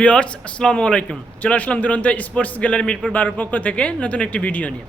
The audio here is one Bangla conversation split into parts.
ভিওর্স আসসালামু আলাইকুম। চলে আসলাম দুরন্ত স্পোর্টস গ্যালারি মিরপুর বারোর পক্ষ থেকে নতুন একটি ভিডিও নিয়ে।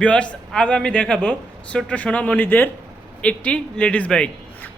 ভিওর্স আজ আমি দেখাবো ছোট্ট সোনামণিদের একটি লেডিস বাইক।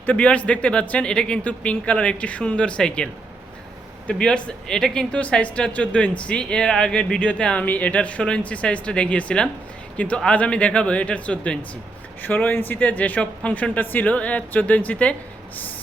তো ভিওর্স দেখতে পাচ্ছেন, এটা কিন্তু পিঙ্ক কালার একটি সুন্দর সাইকেল। তো ভিওর্স এটা কিন্তু সাইজটা চোদ্দ ইঞ্চি। এর আগের ভিডিওতে আমি এটার ষোলো ইঞ্চি সাইজটা দেখিয়েছিলাম। কিন্তু আজ আমি দেখাবো এটার চোদ্দ ইঞ্চি। ষোলো ইঞ্চিতে যেসব ফাংশনটা ছিল চোদ্দ ইঞ্চিতে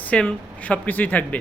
সেম সব কিছুই থাকবে।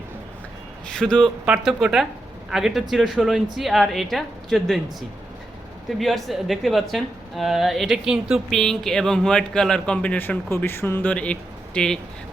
শুধু পার্থক্যটা আগেরটা ছিল ষোলো ইঞ্চি আর এটা চোদ্দ ইঞ্চি। তো বিয়ার্স দেখতে পাচ্ছেন এটা কিন্তু পিঙ্ক এবং হোয়াইট কালার কম্বিনেশন খুবই সুন্দর একটি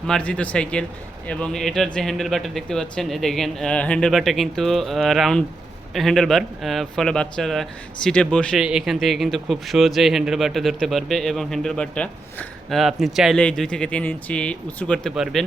মার্জিত সাইকেল এবং এটার যে হ্যান্ডেল বারটা দেখতে পাচ্ছেন দেখেন হ্যান্ডেল বারটা কিন্তু রাউন্ড হ্যান্ডেল বার ফলে বাচ্চারা সিটে বসে এখান থেকে কিন্তু খুব সহজেই হ্যান্ডেল বারটা ধরতে পারবে এবং হ্যান্ডেল বারটা আপনি চাইলেই দুই থেকে তিন ইঞ্চি উঁচু করতে পারবেন।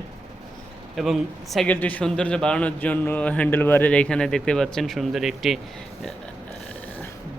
এবং সাইকেলটির সৌন্দর্য বাড়ানোর জন্য হ্যান্ডেলবারের এখানে দেখতে পাচ্ছেন সুন্দর একটি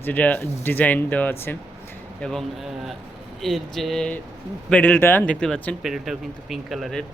যেটা ডিজাইন দেওয়া আছে। এবং এর যে পেডেলটা দেখতে পাচ্ছেন পেডেলটাও কিন্তু পিঙ্ক কালারের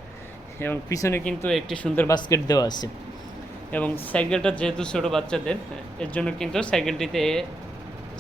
এবং পিছনে কিন্তু একটি সুন্দর বাস্কেট দেওয়া আছে। এবং সাইকেলটা যেহেতু ছোটো বাচ্চাদের, এর জন্য কিন্তু সাইকেলটিতে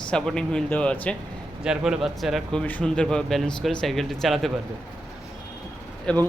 সাপোর্টিং হুইল দেওয়া আছে, যার ফলে বাচ্চারা খুবই সুন্দরভাবে ব্যালেন্স করে সাইকেলটি চালাতে পারবে। এবং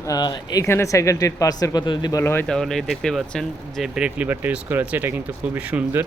এখানে সাইকেলটির পার্সের কথা যদি বলা হয়, তাহলে দেখতে পাচ্ছেন যে ব্রেক লিভারটা ইউজ করা আছে এটা কিন্তু খুবই সুন্দর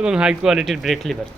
এবং হাই কোয়ালিটির ব্রেক লিভার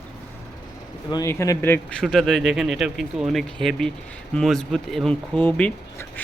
এবং এখানে ব্রেক শুটা দেখেন, এটাও কিন্তু অনেক হেভি মজবুত এবং খুবই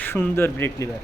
সুন্দর ব্রেক লিভার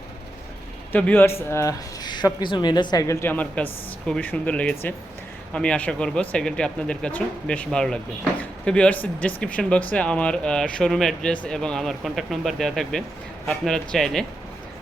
তো ভিউয়ার্স সব কিছু মিলে সাইকেলটি আমার কাছে খুবই সুন্দর লেগেছে। আমি আশা করব সাইকেলটি আপনাদের কাছেও বেশ ভালো লাগবে। তো ভিউয়ার্স ডিসক্রিপশন বক্সে আমার শোরুম অ্যাড্রেস এবং আমার কন্ট্যাক্ট নাম্বার দেওয়া থাকবে। আপনারা চাইলে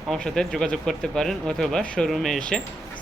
আমার সাথে যোগাযোগ করতে পারেন অথবা শোরুমে এসে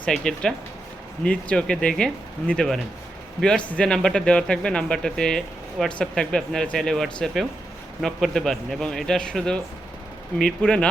সাইকেলটা নিজ চোখে দেখে নিতে পারেন। ভিউয়ার্স যে নাম্বারটা দেওয়া থাকবে, নাম্বারটাতে হোয়াটসঅ্যাপ থাকবে। আপনারা চাইলে হোয়াটসঅ্যাপেও নক করতে পারেন এবং এটা শুধু মিরপুরে না,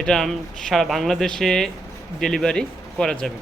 এটা সারা বাংলাদেশে ডেলিভারি করা যাবে।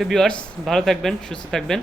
তো ভিউয়ার্স ভালো থাকবেন সুস্থ থাকবেন।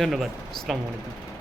ধন্যবাদ। আসসালামু আলাইকুম।